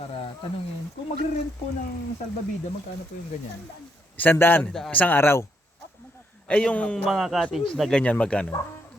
para tanungin. Kung magre-rent po ng salbabida, magkano po yung ganyan? Isandaan, Isandaan. isang araw. Eh yung mga cottage na ganyan magkano?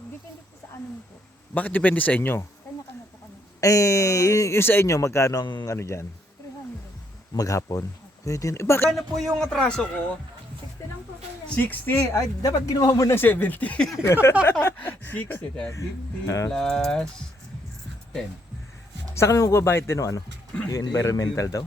Depende po sa amin po. Bakit depende sa inyo? Kanya-kanya po kami. Eh, yung, yung sa inyo, magkano ang ano dyan? 300. Maghapon? Pwede na. Eh, bakit? Magkano po yung atraso ko? 60 lang po kaya. 60? Ay, dapat ginawa mo ng 70. 60, tayo. 50 Ah. plus 10. Sa kami magbabayad din ng ano? Yung environmental daw?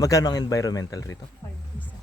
Magkano ang environmental rito? 5 isa.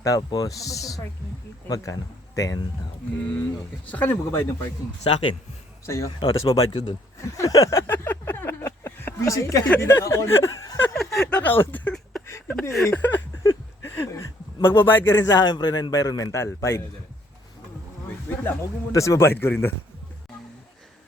Tapos, Tapos yung parking fee. 10. magkano? 10. Okay. Mm, okay. Sa kanila magbabayad ng parking? Sa akin. Sa'yo? Oh, tapos babayad ko dun. Visit ka, hindi naka-on. Naka-out. hindi eh. Magbabayad ka rin sa akin pre ng environmental. 5. Wait, wait lang, huwag mo muna. Tapos babayad ko rin doon.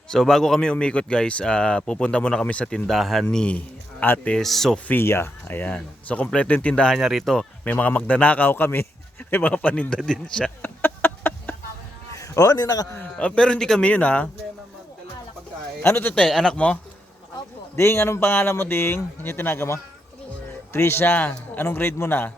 So bago kami umikot guys, ah, pupunta muna kami sa tindahan ni Ate Sofia. Ayan. So kompleto yung tindahan niya rito. May mga magdanakaw kami. May mga paninda din siya. oh, hindi naka... oh, pero hindi kami yun ha. Pagkain. Ano tete? Anak mo? Opo. Ding, anong pangalan mo Ding? Ano yung tinaga mo? Trisha. Anong grade mo na?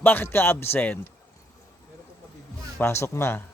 Bakit ka absent? Pasok na.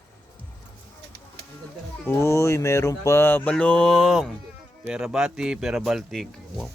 Uy, meron pa balong. Pera bati, pera baltik. Wow.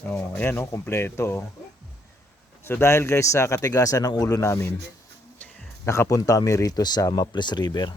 Oh, ayan oh, kompleto. oh. So dahil guys sa katigasan ng ulo namin, nakapunta kami rito sa Maples River.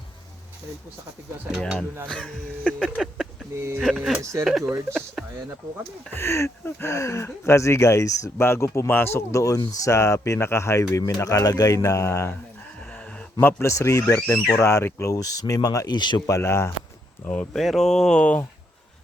Dahil po sa katigasan ng Ayan. ulo namin ni, ni Sir George, ayan na po kami. Kasi guys, bago pumasok doon sa pinaka-highway, may nakalagay na Maples River temporary close. May mga issue pala. Oh, pero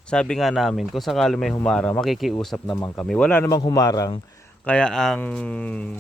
sabi nga namin, kung sakali may humarang, makikiusap naman kami. Wala namang humarang. Kaya ang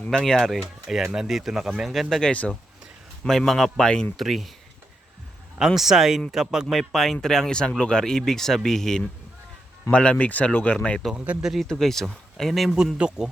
nangyari, ayan, nandito na kami. Ang ganda guys, oh. May mga pine tree. Ang sign, kapag may pine tree ang isang lugar, ibig sabihin, malamig sa lugar na ito. Ang ganda rito guys, oh. Ayan na yung bundok, oh.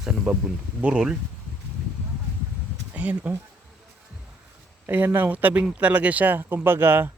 Saan ba bundok? Burol? Ayan, oh. Ayan na, oh. Tabing talaga siya. Kumbaga,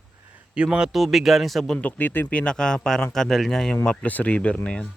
yung mga tubig galing sa bundok, dito yung pinaka parang kanal niya, yung Maples River na yan.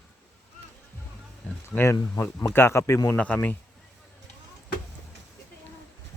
Yan. Ngayon, mag- magkakape muna kami.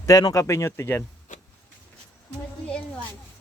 Te, anong kape nyo, te, dyan?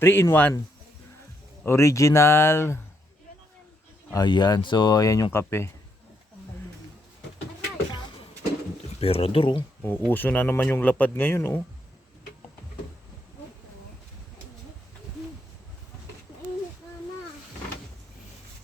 3 in 1. Original. Ayan, so ayan yung kape. Emperador oh. oh. Uso na naman yung lapad ngayon oh.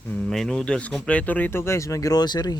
Hmm, may noodles. Kompleto rito guys. May grocery.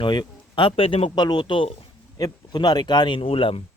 Oh, y- ah, pwede magpaluto. Eh, kunwari kanin, ulam.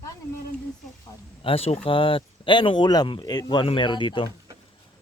Kanin, meron din sukad. Ah, sukat. Eh, anong ulam? Eh, kung ano meron dito?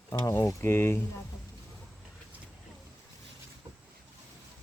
Ah, okay.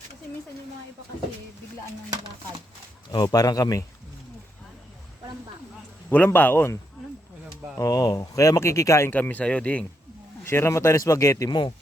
Kasi minsan yung mga iba kasi biglaan ng lakad. Oh, parang kami. Parang ba? Walang baon. Walang ba? Oo. Kaya makikikain kami sa'yo, ding. Share naman tayo ng spaghetti mo.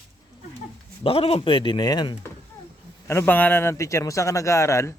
Baka naman pwede na yan. Ano pangalan ng teacher mo? Saan ka nag-aaral?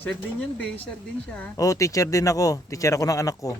Sir din yan, be. Sir din siya. Oh, teacher din ako. Teacher ako ng anak ko.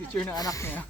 Teacher ng anak niya.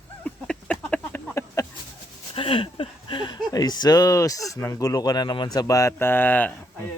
Ay sus, nanggulo ka na naman sa bata. Ayan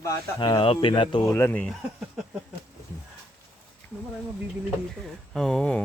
bata. Oo, pinatulan eh. Ano marami mabibili dito? Oh. Oo.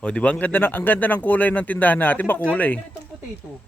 Oh, di ba? Ang ganda, ng, ang ganda ng kulay ng tindahan natin. Ba kulay? Ganitong potato?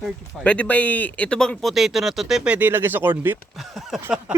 35. Pwede ba i- ito bang potato na to, te? Pwede ilagay sa corn beef?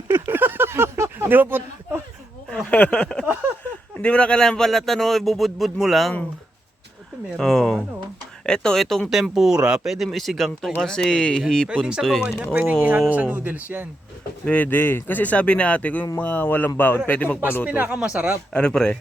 Hindi ba pot... Hindi mo na kailangan balatan, no? Ibubudbud mo lang. Ito meron Oo. pa ano. Ito, itong tempura, pwede mo isigang to Ayan, kasi pwede yan. hipon Pwedeng to eh. sabawan yan, pwedeng ihalo sa Oo. noodles yan. Pwede. Kasi sabi ni ate, kung yung mga walang baon, Pero pwede ito mas magpaluto. pinakamasarap. Ano pre?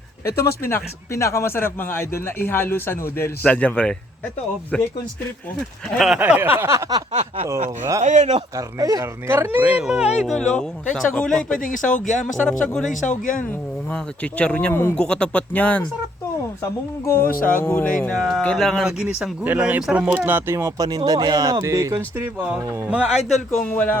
Ito mas pinak pinakamasarap mga idol na ihalo sa noodles. Saan dyan pre? Ito oh, bacon strip oh. Oo nga. Ayan oh. Karne, Ayan, karne. Karne pre. yan Oo. idol oh. Kahit sa gulay pwedeng isahog yan. Masarap sa gulay isahog yan. Oo nga, chicharo niya, munggo katapat niyan. Masarap to. Sa munggo, sa gulay na Kailangan- mga ginisang gulay. Kailangan i-promote natin yung mga paninda ni oh, ate. bacon strip oh. Mga idol kung wala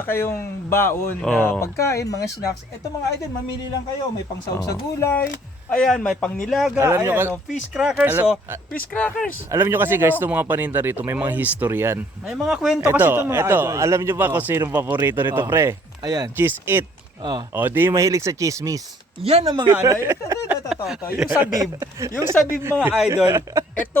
kayong baon na pagkain, mga snacks. Ito mga idol, mamili lang kayo. May pangsahog sa gulay, Ayan, may pangnilaga. Alam nyo Ayan, ka- oh, fish crackers. Alam- oh. Fish crackers. Alam nyo kasi guys, itong mga paninda rito, may mga history yan. May mga kwento kasi Ito, itong mga ito, idol. alam nyo ba kung sinong paborito nito, Oh. pre? Ayan. Cheese it. Oh. O, di mahilig sa chismis. Yan ang mga ano. Ito, ito, ito, ito, ito. Yung sabib. Yung sabib mga idol. Ito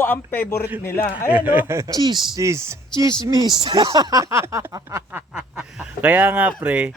ang favorite nila. Ayan oh. Cheese. Cheese. Miss. Kaya nga, pre,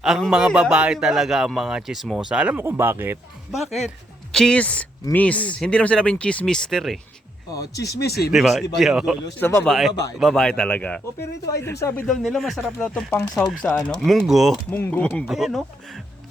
ang Okay, mga ah, babae diba? talaga ang mga chismosa. Alam mo kung bakit? Bakit? Cheese miss. Hindi naman sinabing cheese mister eh. Oh, cheese miss eh. Di ba? Miss, di ba? Yo, yung dulo? Sa babae, babae talaga. Oh, pero ito idol sabi daw nila masarap daw itong pangsahog sa ano? Munggo. Munggo. Munggo. Ayan oh.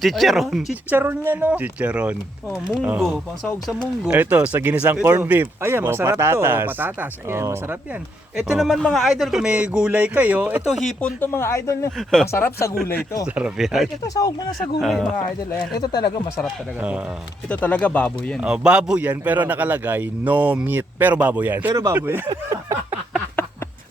Chicharon. Ayan, oh. Chicharon yan oh. Chicharon. Oh, munggo. Oh. Pangsahog sa munggo. Ito, sa ginisang Ito. corned beef. Ayan, O, masarap patatas. to. Patatas. Ayan, Oh. masarap yan. Ito Oh. naman mga idol, kung may gulay kayo, ito hipon to mga idol. na Masarap sa gulay to. Sarap yan. Ito sahog mo na sa gulay Oh. mga idol. Ayan, ito talaga masarap talaga to. Ah. Ito talaga baboy yan. Oh, baboy yan, pero nakalagay no meat. Pero baboy yan. Pero baboy yan.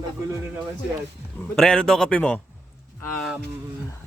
Nagulo na naman siya. Pre, ano daw kape mo? Um,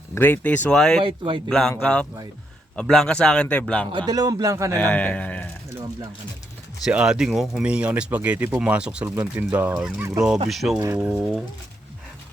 Great Taste White, white, white. Blanca. White, white. Ah, Blanca sa akin, te, Blanca. Ah, dalawang blanca na lang. Ayan, ayan, ayan. Dalawang blanca na lang. Si Ading, oh, humingi ako ng spaghetti, pumasok sa loob ng tindahan. Grabe siya, oh.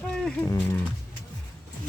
Mm.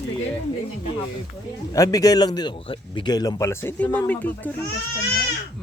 Din. Yan. Ah, bigay lang dito. Bigay lang pala sa Hindi mamigay ka rin.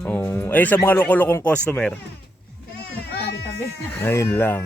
Oh. Eh, sa mga loko-lokong customer, ngayon lang.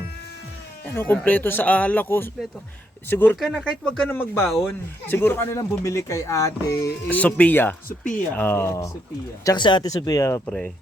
Ano, kompleto sa alak ko. Kompleto. Siguro, ka na, kahit wag ka na magbaon. Siguro- na lang bumili kay ate. Eh, Sophia. Sophia. Ayan, Sophia. Tsaka si ate Sophia, pre.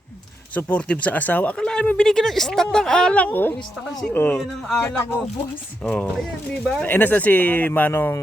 Supportive sa asawa. Akala mo binigyan ng stock ng alak, oh. Inista kasi kuya ng alak ko. nakaubos. Oh. Ayan, di ba? Eh, nasa si Manong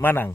Manang?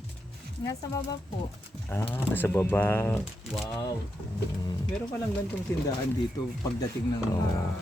Nasa baba po. Ah, nasa baba. Wow. Mm. Meron ka lang ganitong tindahan dito pagdating ng ah,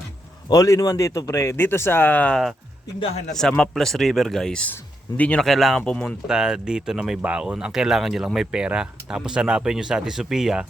All in one dito, pre. Dito sa tindahan na to. sa Maplas River, guys. Hindi nyo na kailangan pumunta dito na may baon. Ang kailangan nyo lang may pera. Tapos hanapin nyo sa Ate Sophia.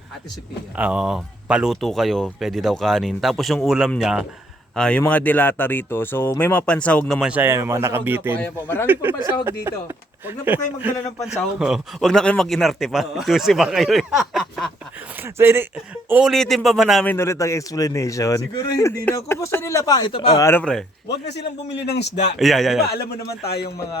Ate Sophia. Oo, paluto kayo. Pwede daw kanin. Tapos yung ulam niya, ah, yung mga dilata rito. So may mga pansahog naman siya. Yan, may mga Pansahog na po, nakabitin. ayan po. Marami pong pansahog dito. Huwag na po kayo magdala ng pansahog. Oh, wag na kayo mag-inarte pa. Choosy pa kayo. eh. so, ini, ulitin pa ba namin ulit ang explanation? Siguro hindi na. Kung gusto nila pa, ito Ah, pa. ano pre? Huwag na silang bumili ng isda. Yeah, yeah, Diba, yeah. alam mo naman tayong mga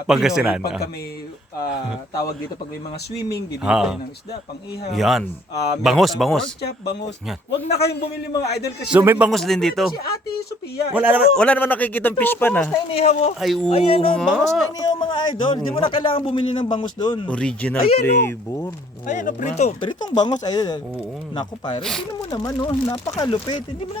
Pangasinan, Pinoy, pag ah. kami ah, tawag dito pag may mga swimming, bibili Ah. tayo ng isda, pang ihaw. Yan. Ah, Bangos, meron bangos. Pork chop, bangos. Yan. Huwag na kayong bumili mga idol kasi So, may bangos din dito? Si Ate Sophia. Wala Ito, naman, wala naman nakikitang fish pan Bangos ah. na inihaw oh. Ay, oo Ayan oh, nga. bangos na inihaw mga idol. Hindi mo na kailangan bumili ng bangos doon. Original Ayan, oh. flavor. Oo Ayan oh, prito. Pritong bangos. Ayun. Oo. Naku, Pyro. Tingnan mo naman oh. Napakalupit. Hindi mo na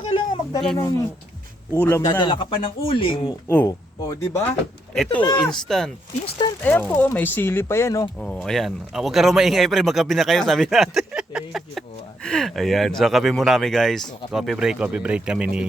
kailangan magdala Hindi mo ng... na- Ulam Dadala na. ka pa ng uling. Oo. Oh, Oh, di ba? Ito, instant. Instant. Ayan Oh. po, oh, may sili pa yan oh. Oh, ayan. Ah, huwag ka raw maingay pre, magkape na kayo sabi natin. Thank you po. ate. Ayan, so kape muna kami guys. So, kape Coffee break, coffee break kami ni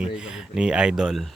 ni Idol.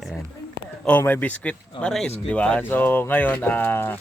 Ayan. Oh, may biscuit Oh, pa rin, di ba? So, ngayon, ah,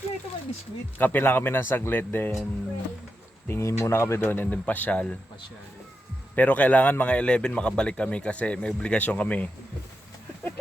kape lang kami ng saglit, then tingin muna kami doon, and then pasyal. Pero kailangan mga 11 makabalik kami kasi may obligasyon kami.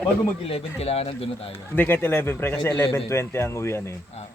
Bago mag-11, kailangan nandun na tayo. Hindi kahit 11 pre, kasi Kahit 11.20 ang uwian eh. Ah,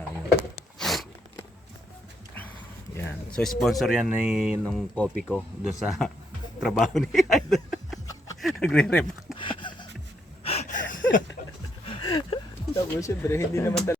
Yan. Yan. So sponsor yan ni nung coffee ko doon sa trabaho ni Idol. Nagre-rep. Tapos syempre, hindi naman talaga